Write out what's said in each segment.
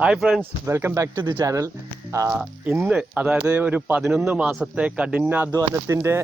Hi friends welcome back to the channel ഇന്ന് അതായത് ഒരു പതിനൊന്ന് മാസത്തെ കഠിനാധ്വാനത്തിന്റെ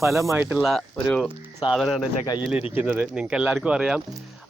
ഫലമായിട്ടുള്ള ഒരു സാധനമാണ് എന്റെ കയ്യിലിരിക്കുന്നത്. നിങ്ങൾക്ക് എല്ലാവർക്കും അറിയാം.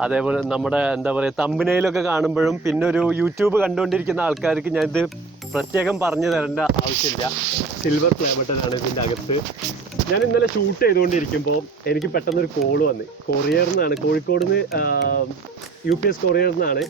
അതേപോലെ നമ്മുടെ എന്താ പറയുക തമ്പിനയിലൊക്കെ കാണുമ്പോഴും പിന്നെ ഒരു യൂട്യൂബ് കണ്ടുകൊണ്ടിരിക്കുന്ന ആൾക്കാർക്ക് ഞാനിത് പ്രത്യേകം പറഞ്ഞു തരേണ്ട ആവശ്യമില്ല. സിൽവർ പ്ലേ ബട്ടനാണ് ഇതിന്റെ അകത്ത്. ഞാൻ ഇന്നലെ ഷൂട്ട് ചെയ്തുകൊണ്ടിരിക്കുമ്പോൾ എനിക്ക് പെട്ടെന്നൊരു കോൾ വന്ന്. കൊറിയറിൽ നിന്നാണ് കോഴിക്കോട് നിന്ന് യു പി എസ് കൊറിയറിൽ നിന്നാണ്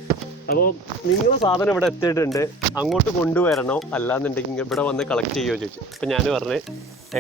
അപ്പോൾ നിങ്ങൾ സാധനം ഇവിടെ എത്തിയിട്ടുണ്ട്. അങ്ങോട്ട് കൊണ്ടുവരണോ. അല്ലാന്നുണ്ടെങ്കിൽ ഇവിടെ വന്ന് കളക്ട് ചെയ്യുമോ ചോദിച്ചു. അപ്പം ഞാൻ പറഞ്ഞു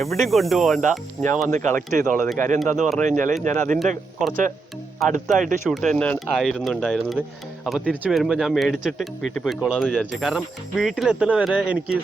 എവിടെയും കൊണ്ടുപോകണ്ട. ഞാൻ വന്ന് കളക്ട് ചെയ്തോളത് കാര്യം എന്താണെന്ന് പറഞ്ഞു കഴിഞ്ഞാൽ ഞാൻ അതിന്റെ കുറച്ച് അടുത്തായിട്ട് ഷൂട്ട് തന്നെ ആയിരുന്നു ഉണ്ടായിരുന്നത്. അപ്പോൾ തിരിച്ചു വരുമ്പോൾ ഞാൻ മേടിച്ചിട്ട് വീട്ടിൽ പോയിക്കോളാം എന്ന് വിചാരിച്ചു. കാരണം വീട്ടിലെത്തുന്ന വരെ എനിക്ക്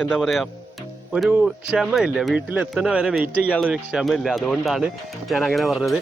എന്താ പറയുക ഒരു ക്ഷമയില്ല. വീട്ടിലെത്തുന്ന വരെ വെയിറ്റ് ചെയ്യാനുള്ള ഒരു ക്ഷമയില്ല. അതുകൊണ്ടാണ് ഞാൻ അങ്ങനെ പറഞ്ഞത്.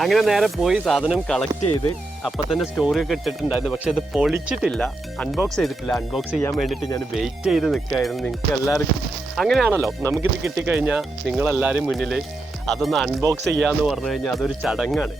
അങ്ങനെ നേരെ പോയി സാധനം കളക്ട് ചെയ്ത് അപ്പം തന്നെ സ്റ്റോറിയൊക്കെ ഇട്ടിട്ടുണ്ടായിരുന്നു. പക്ഷെ അത് പൊളിച്ചിട്ടില്ല. അൺബോക്സ് ചെയ്തിട്ടില്ല. അൺബോക്സ് ചെയ്യാൻ വേണ്ടിയിട്ട് ഞാൻ വെയിറ്റ് ചെയ്ത് നിൽക്കുകയായിരുന്നു നിങ്ങൾക്ക് എല്ലാവർക്കും അങ്ങനെയാണല്ലോ. നമുക്കിത് കിട്ടിക്കഴിഞ്ഞാൽ നിങ്ങളെല്ലാവരും മുന്നിൽ അതൊന്ന് അൺബോക്സ് ചെയ്യാന്ന് പറഞ്ഞു കഴിഞ്ഞാൽ അതൊരു ചടങ്ങാണ്.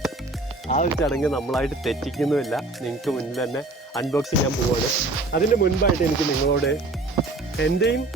ആ ഒരു ചടങ്ങ് നമ്മളായിട്ട് തെറ്റിക്കുന്നുമില്ല. നിങ്ങൾക്ക് മുന്നിൽ തന്നെ അൺബോക്സ് ചെയ്യാൻ പോവുകയാണ് അതിന്റെ മുൻപായിട്ട് എനിക്ക് നിങ്ങളോട് എന്റെയും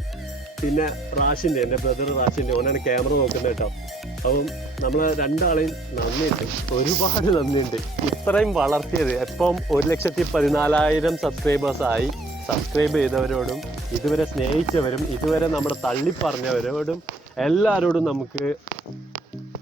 പിന്നെ റാഷിന്റെ എന്റെ ബ്രദർ റാഷിന്റെ ഓനാണ് ക്യാമറ നോക്കുന്നത് കേട്ടോ. അപ്പം നമ്മൾ രണ്ടാളെയും നന്ദിയുണ്ട്. ഒരുപാട് നന്ദിയുണ്ട്. ഇത്രയും വളർത്തിയത് എപ്പം ഒരു ലക്ഷത്തി പതിനാലായിരം സബ്സ്ക്രൈബേഴ്സായി സബ്സ്ക്രൈബ് ചെയ്തവരോടും ഇതുവരെ സ്നേഹിച്ചവരും ഇതുവരെ നമ്മുടെ തള്ളിപ്പറഞ്ഞവരോടും എല്ലാവരോടും നമുക്ക്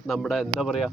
നമ്മുടെ എന്താ പറയുക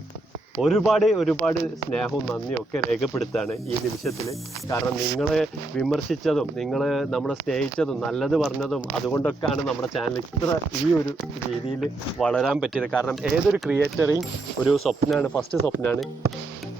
ഒരുപാട് ഒരുപാട് സ്നേഹവും നന്ദിയും ഒക്കെ രേഖപ്പെടുത്താണ് ഈ നിമിഷത്തിൽ കാരണം നിങ്ങളെ വിമർശിച്ചതും നിങ്ങൾ നമ്മളെ സ്നേഹിച്ചതും നല്ലത് പറഞ്ഞതും അതുകൊണ്ടൊക്കെയാണ് നമ്മുടെ ചാനൽ ഇത്ര ഈ ഒരു രീതിയിൽ വളരാൻ പറ്റിയത്. കാരണം ഏതൊരു ക്രിയേറ്ററേയും ഒരു സ്വപ്നമാണ് ഫസ്റ്റ് സ്വപ്നമാണ്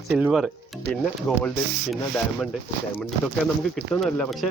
സിൽവർ പിന്നെ ഗോൾഡ് പിന്നെ ഡയമണ്ട് ഡയമണ്ട് ഇതൊക്കെ നമുക്ക് കിട്ടുന്നതല്ല. പക്ഷേ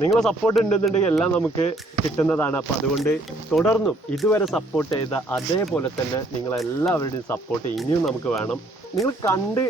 നിങ്ങളെ സപ്പോർട്ട് ഉണ്ടെന്നുണ്ടെങ്കിൽ എല്ലാം നമുക്ക് കിട്ടുന്നതാണ്. അപ്പോൾ അതുകൊണ്ട് തുടർന്നും ഇതുവരെ സപ്പോർട്ട് ചെയ്ത അതേപോലെ തന്നെ നിങ്ങളെല്ലാവരുടെയും സപ്പോർട്ട് ഇനിയും നമുക്ക് വേണം. നിങ്ങൾ കണ്ട്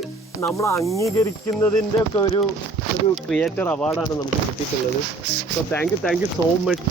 നമ്മൾ അംഗീകരിക്കുന്നതിന്റെ ഒക്കെ ഒരു ഒരു ക്രിയേറ്റർ അവാർഡാണ് നമുക്ക് കിട്ടിയിട്ടുള്ളത്. So thank you thank you so much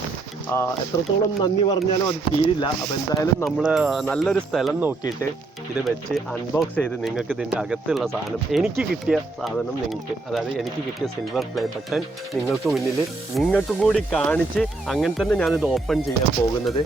എത്രത്തോളം നന്ദി പറഞ്ഞാലും അത് തീരില്ല. അപ്പോൾ എന്തായാലും നമ്മൾ നല്ലൊരു സ്ഥലം നോക്കിയിട്ട് ഇത് വെച്ച് അൺബോക്സ് ചെയ്ത് നിങ്ങൾക്ക് ഇതിന്റെ അകത്തുള്ള സാധനം എനിക്ക് കിട്ടിയ സാധനം നിങ്ങൾക്ക് അതായത് എനിക്ക് കിട്ടിയ സിൽവർ പ്ലേ ബട്ടൺ നിങ്ങൾക്ക് മുന്നിൽ നിങ്ങൾക്ക് കൂടി കാണിച്ച് അങ്ങനെ തന്നെ ഞാനിത് ഓപ്പൺ ചെയ്യാൻ പോകുന്നത്.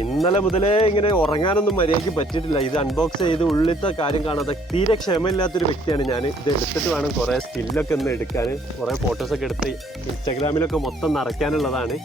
ഇന്നലെ മുതലേ ഇങ്ങനെ ഉറങ്ങാനൊന്നും മര്യാദയ്ക്ക് പറ്റിയിട്ടില്ല. ഇത് അൺബോക്സ് ചെയ്ത് ഉള്ളിലത്തെ കാര്യം കാണാതെ തീരെ ക്ഷമയില്ലാത്തൊരു വ്യക്തിയാണ് ഞാൻ. ഇത് എടുത്തിട്ട് വേണം കുറേ സ്റ്റില്ലൊക്കെ ഒന്ന് എടുക്കാൻ. കുറേ ഫോട്ടോസൊക്കെ എടുത്ത് ഇൻസ്റ്റാഗ്രാമിലൊക്കെ മൊത്തം നിറയ്ക്കാനുള്ളതാണ്.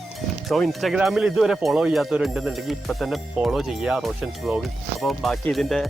സോ ഇൻസ്റ്റാഗ്രാമിൽ ഇതുവരെ ഫോളോ ചെയ്യാത്തവരുണ്ടെന്നുണ്ടെങ്കിൽ ഇപ്പം തന്നെ ഫോളോ ചെയ്യുക റോഷൻസ് ബ്ലോഗ് അപ്പോൾ ബാക്കി ഇതിന്റെ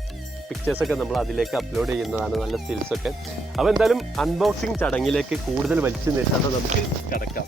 പിക്ചേഴ്സൊക്കെ നമ്മൾ അതിലേക്ക് അപ്ലോഡ് ചെയ്യുന്നതാണ് നല്ല സ്റ്റിൽസൊക്കെ അപ്പോൾ എന്തായാലും അൺബോക്സിങ് ചടങ്ങിലേക്ക് കൂടുതൽ വലിച്ചു നീട്ടാതെ നമുക്ക് കിടക്കാം.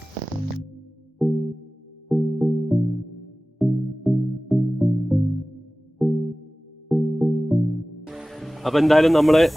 അപ്പോൾ എന്തായാലും നമ്മൾ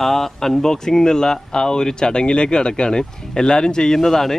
ആ അൺബോക്സിംഗ് എന്നുള്ള ആ ഒരു ചടങ്ങിലേക്ക് കിടക്കുകയാണ് എല്ലാവരും ചെയ്യുന്നതാണ്.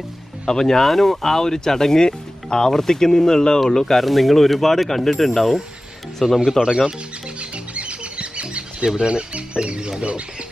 അപ്പോൾ ഞാനും ആ ഒരു ചടങ്ങ് ആവർത്തിക്കുന്നു എന്നുള്ളതേ ഉള്ളൂ. കാരണം നിങ്ങൾ ഒരുപാട് കണ്ടിട്ടുണ്ടാവും. സോ നമുക്ക് തുടങ്ങാം. എവിടെയാണ്? ഓക്കെ.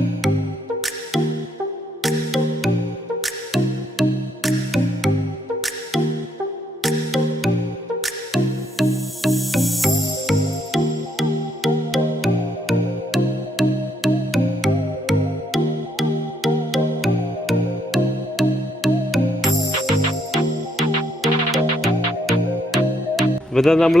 ഇതാ നമ്മൾ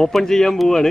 ഓപ്പൺ ചെയ്യാൻ പോവാണ്.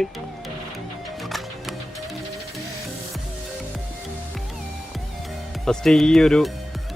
ഫസ്റ്റ് ഈ ഒരു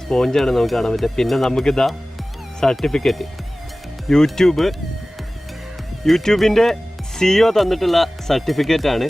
സ്പോഞ്ചാണ് നമുക്ക് കാണാൻ പറ്റുക. പിന്നെ നമുക്കിതാ സർട്ടിഫിക്കറ്റ് യൂട്യൂബ് യൂട്യൂബിന്റെ സിഒ തന്നിട്ടുള്ള സർട്ടിഫിക്കറ്റാണ്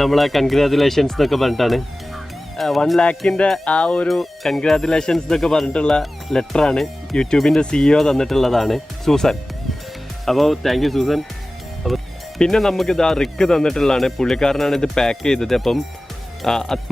നമ്മളെ കൺഗ്രാജുലേഷൻസ് എന്നൊക്കെ പറഞ്ഞിട്ടാണ്. വൺ ലാക്കിന്റെ ആ ഒരു കൺഗ്രാജുലേഷൻസ് എന്നൊക്കെ പറഞ്ഞിട്ടുള്ള ലെറ്ററാണ് യൂട്യൂബിന്റെ സിഇഒ തന്നിട്ടുള്ളതാണ്. സൂസൻ. അപ്പോൾ താങ്ക് യു സൂസൻ. അപ്പോൾ പിന്നെ നമുക്ക് ഇതാ റിക്ക് തന്നിട്ടുള്ളതാണ്. പുള്ളിക്കാരനാണ് ഇത് പാക്ക് ചെയ്തത്. അപ്പം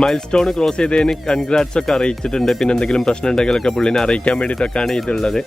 മൈൽ സ്റ്റോൺ ക്രോസ് ചെയ്തതിന് കൺഗ്രാറ്റ്സ് ഒക്കെ അറിയിച്ചിട്ടുണ്ട്. പിന്നെ എന്തെങ്കിലും പ്രശ്നം ഉണ്ടെങ്കിലൊക്കെ പുള്ളിനെ അറിയിക്കാൻ വേണ്ടിയിട്ടൊക്കെയാണ് ഇതുള്ളത്.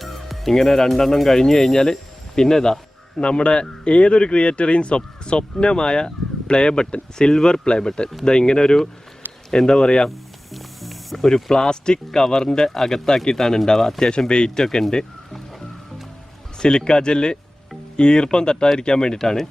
ഇങ്ങനെ രണ്ടെണ്ണം കഴിഞ്ഞു കഴിഞ്ഞാൽ പിന്നെ ഇതാ നമ്മുടെ ഏതൊരു ക്രിയേറ്ററെയും സ്വപ് സ്വപ്നമായ play button silver play button ഇതാ ഇങ്ങനെ ഒരു എന്താ പറയുക ഒരു പ്ലാസ്റ്റിക് കവറിന്റെ അകത്താക്കിയിട്ടാണ് ഉണ്ടാവുക. അത്യാവശ്യം വെയിറ്റൊക്കെ ഉണ്ട്. സിലിക്ക ജെല്ല് ഈർപ്പം തട്ടാതിരിക്കാൻ വേണ്ടിയിട്ടാണ്.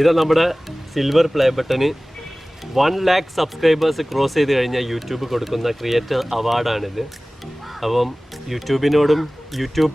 ഇത് നമ്മുടെ സിൽവർ പ്ലേ ബട്ടന് വൺ ലാക്ക് സബ്സ്ക്രൈബേഴ്സ് ക്രോസ് ചെയ്ത് കഴിഞ്ഞാൽ യൂട്യൂബ് കൊടുക്കുന്ന ക്രിയേറ്റർ അവാർഡാണിത് അപ്പം യൂട്യൂബിനോടും യൂട്യൂബ്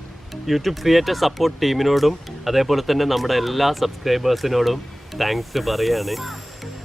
യൂട്യൂബ് ക്രിയേറ്റർ സപ്പോർട്ട് ടീമിനോടും അതേപോലെ തന്നെ നമ്മുടെ എല്ലാ സബ്സ്ക്രൈബേഴ്സിനോടും താങ്ക്സ് പറയാണ്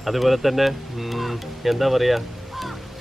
അതുപോലെ തന്നെ എന്താ പറയുക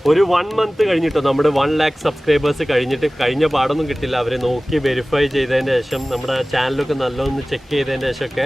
ഒരു വൺ മന്ത് കഴിഞ്ഞിട്ടോ? നമ്മുടെ വൺ ലാക്ക് സബ്സ്ക്രൈബേഴ്സ് കഴിഞ്ഞിട്ട് കഴിഞ്ഞ പാടൊന്നും കിട്ടില്ല. അവരെ നോക്കി വെരിഫൈ ചെയ്തതിന് ശേഷം നമ്മുടെ ചാനലൊക്കെ നല്ലൊന്ന് ചെക്ക് ചെയ്തതിന് ശേഷമൊക്കെ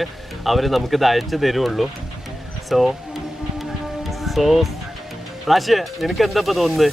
അവർ നമുക്കിത് അയച്ചു തരുള്ളൂ സോ സോ റാഷ്യ നിനക്ക് എന്താ ഇപ്പൊ തോന്നുന്നത്?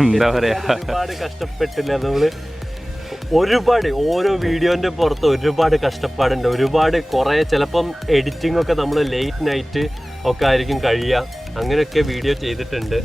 എന്താ പറയാ? ഒരുപാട് കഷ്ടപ്പെട്ടില്ല. നമ്മൾ ഒരുപാട് ഓരോ വീഡിയോന്റെ പുറത്ത് ഒരുപാട് കഷ്ടപ്പാടുണ്ട്. ഒരുപാട് കുറേ ചിലപ്പം എഡിറ്റിംഗ് ഒക്കെ നമ്മൾ ലേറ്റ് നൈറ്റ് ഒക്കെ ആയിരിക്കും കഴിയുക. അങ്ങനെയൊക്കെ വീഡിയോ ചെയ്തിട്ടുണ്ട്.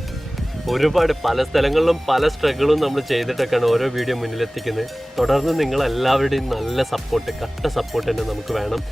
ഒരുപാട് പല സ്ഥലങ്ങളിലും പല സ്ട്രഗിളും നമ്മൾ ചെയ്തിട്ടൊക്കെയാണ് ഓരോ വീഡിയോ മുന്നിലെത്തിക്കുന്നത്. തുടർന്ന് നിങ്ങളെല്ലാവരുടെയും നല്ല സപ്പോർട്ട് കട്ട സപ്പോർട്ട് തന്നെ നമുക്ക് വേണം.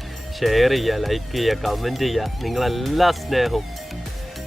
ഷെയർ ചെയ്യുക ലൈക്ക് ചെയ്യുക കമന്റ് ചെയ്യുക. നിങ്ങളെല്ലാ സ്നേഹവും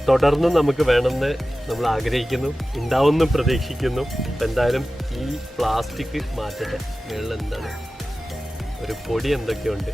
തുടർന്നും നമുക്ക് വേണമെന്ന് നമ്മൾ ആഗ്രഹിക്കുന്നു. ഉണ്ടാവുമെന്നും പ്രതീക്ഷിക്കുന്നു. അപ്പം എന്തായാലും ഈ പ്ലാസ്റ്റിക് മാറ്റട്ടെ. വെള്ളം എന്താണ്? ഒരു പൊടി എന്തൊക്കെയുണ്ട്?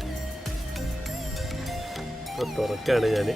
തുറക്കാണ് ഞാൻ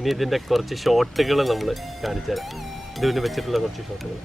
ഇനി ഇതിന്റെ കുറച്ച് ഷോട്ടുകൾ നമ്മൾ കാണിച്ചു തരാം. ഇതിന് വെച്ചിട്ടുള്ള കുറച്ച് ഷോട്ടുകൾ.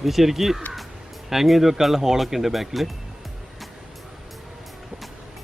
ഇത് ശരിക്ക് ഹാങ് ചെയ്ത് വെക്കാനുള്ള ഹോളൊക്കെ ഉണ്ട് ബാക്കിൽ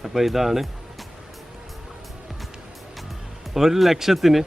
അപ്പോൾ ഇതാണ്. ഒരു ലക്ഷത്തിന്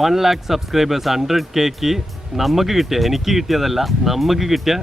one lakh subscribers hundred cake നമുക്ക് കിട്ടിയ എനിക്ക് കിട്ടിയതല്ല നമുക്ക് കിട്ടിയ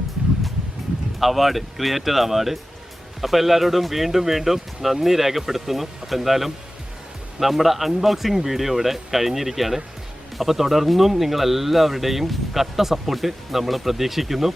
അവാർഡ് ക്രിയേറ്റർ അവാർഡ് അപ്പോൾ എല്ലാവരോടും വീണ്ടും വീണ്ടും നന്ദി രേഖപ്പെടുത്തുന്നു. അപ്പോൾ എന്തായാലും നമ്മുടെ അൺബോക്സിങ് വീഡിയോ ഇവിടെ കഴിഞ്ഞിരിക്കുകയാണ്. അപ്പോൾ തുടർന്നും നിങ്ങളെല്ലാവരുടെയും കട്ട സപ്പോർട്ട് നമ്മൾ പ്രതീക്ഷിക്കുന്നു.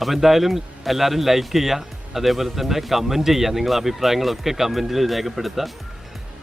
അപ്പോൾ എന്തായാലും എല്ലാവരും ലൈക്ക് ചെയ്യുക അതേപോലെ തന്നെ കമന്റ് ചെയ്യുക നിങ്ങളുടെ അഭിപ്രായങ്ങളൊക്കെ കമന്റിൽ രേഖപ്പെടുത്തുക.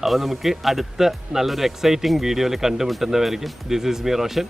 അപ്പോൾ നമുക്ക് അടുത്ത നല്ലൊരു എക്സൈറ്റിംഗ് വീഡിയോയിൽ കണ്ടുമുട്ടുന്നവരായിരിക്കും. This is me Roshan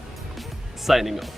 signing off